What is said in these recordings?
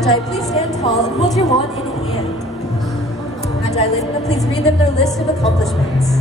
Magi, please stand tall and hold your wand in hand. Magi Linda, please read them their list of accomplishments.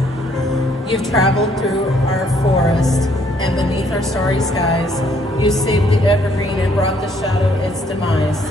You've traveled through our forest and beneath our starry skies. You saved the evergreen and brought the shadow its demise.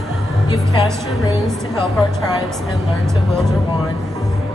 You've cast your runes to help our tribes and learned to wield your wand.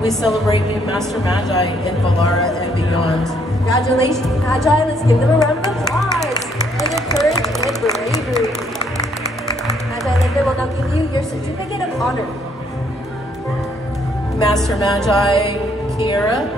We celebrate you, Master Magi, in Valara and beyond. Congratulations, Magi. Let's give them a round of applause. Magi will now give you your certificate of honor. Master Magi, Kiera,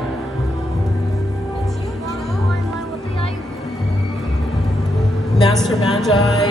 Master Magi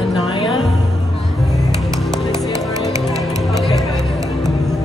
Anaya.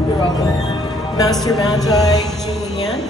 You're welcome. Master Magi Julianne.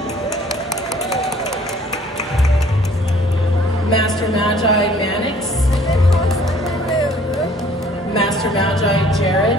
Master Magi Mannix. Master Magi Jared.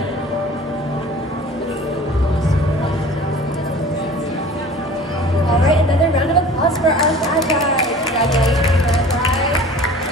All right, another round of applause for our Magi. Congratulations, Magi.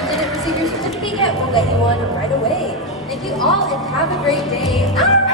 You didn't receive your certificate yet, we'll get you one right away. Thank you all and have a great day. Ah!